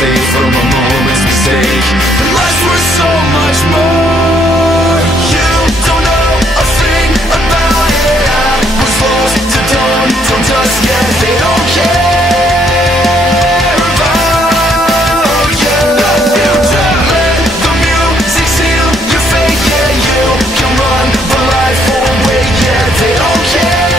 compensate from a moment's mistake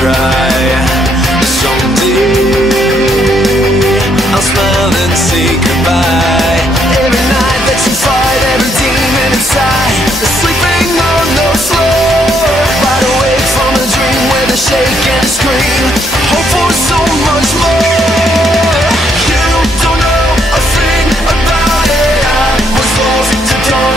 try.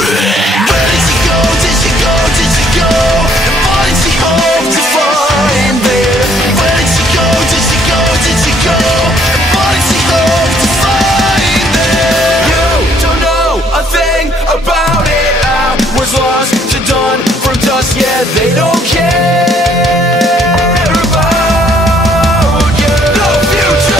Yeah.